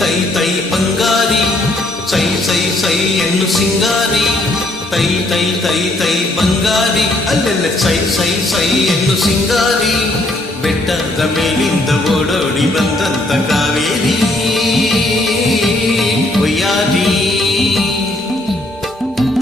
ತೈ ತೈ ಬಂಗಾರಿ ಸೈ ಸೈ ಸೈ ಎನ್ನು ಸಿಂಗಾರಿ ತೈ ತೈ ತೈ ತೈ ಬಂಗಾರಿ ಅಲ್ಲೆಲ್ಲ ಸೈ ಸೈ ಸೈ ಎನ್ನು ಸಿಂಗಾರಿ ಬೆಟ್ಟದ ಮೇಲಿಂದ ಓಡೋಡಿ ಬಂದಂತ ಕಾವೇರಿ ಒಯ್ಯಾದಿ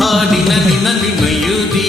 ಹಾಡಿನಲ್ಲಿ ನಲ್ಲಿ ಮಯೂದಿ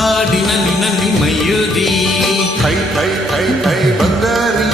ಹಾಡಿನಲ್ಲಿ ನಲ್ಲಿ ಮಯೂದಿ ಥೈ ಥೈ ಥೈ ಥೈ ಬಂಗಾರಿ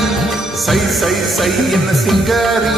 ಸೈ ಸೈ ಸೈ ಎನ್ನ ಸಿಂಗಾರಿ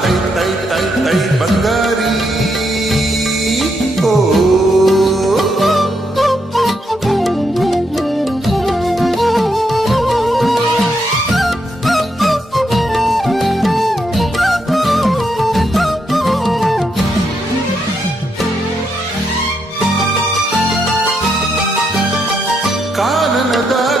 trinta e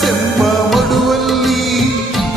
ಮನಸ್ಸೆಂಬ ಮಡುವಲ್ಲಿ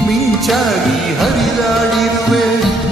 ಮಿಂಚಾಗಿ ಹರಿದಾಡಿರುವೆ.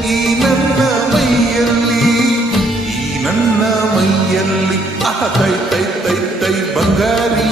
ಈ ನನ್ನ ಮೈಯಲ್ಲಿ, ಈ ಮೈಯಲ್ಲಿ, ಅಹ, ತೈ ತೈ ತೈ ಬಂಗಾರಿ.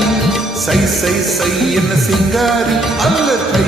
ಸೈ ಸೈ ಸೈ ಎನ್ನ ಸಿಂಗಾರಿ. ಅಲ್ಲ ತೈ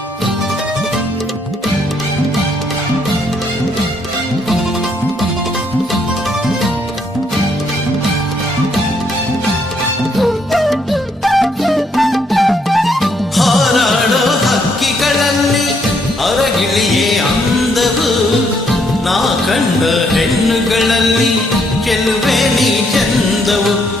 ಕಂಡ ಹೆಣ್ಣುಗಳಲ್ಲಿ ಕೆಲವೇ ನೀ ಚಂದವು.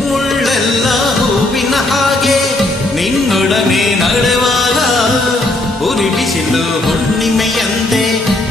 ಮುಳ್ಳೆಲ್ಲ ಹೂವಿನ ಹಾಗೆ ನಿನ್ನೊಡನೆ ನಡೆವಾಗ ಉರಿಬಿಸಿಲು ಹುಣ್ಣಿಮೆಯಂತೆ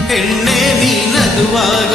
ಹೆಣ್ಣೆ ನೀ ನಗುವಾಗ.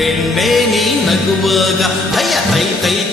ಹೆಣ್ಣೆ ನೀ ನಗುವಾಗ. ಅಯ್ಯ ತೈ ತೈ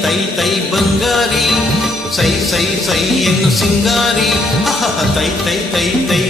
ಸೈ ಸೈ ಸೈ ಎನ್ನು ಸಿಂಗಾರಿ ಅಹ ತೈ ತೈ ತೈ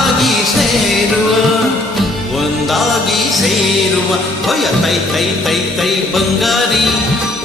ಒಂದಾಗಿ ಸೇರುವ ಒಂದಾಗಿ ಸೇರುವ. ಹೊಯ, ತೈ ತೈ ತೈ ತೈ, ಬಂಗಾರಿ.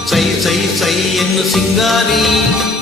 ಸೈ ಸೈ ಸೈ ಎನ್ನು ಸಿಂಗಾರಿ.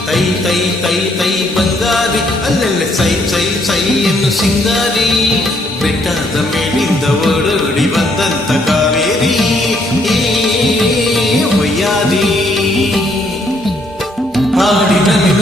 ತೈ ತೈ ತೈ ತೈ, ಬಂಗಾರಿ. ಅಲ್ಲೆಲ್ಲ ಸೈ ಸೈ ಸೈ ಎನ್ನು ಸಿಂಗಾರಿ. ಬೆಟ್ಟದ ಮೇಲಿಂದ ಓಡೋಡಿ ಬಂದಂತ ಕಾವೇರಿ. ಒಯ್ಯಾದಿ ಹಾಡಿನಲ್ಲಿ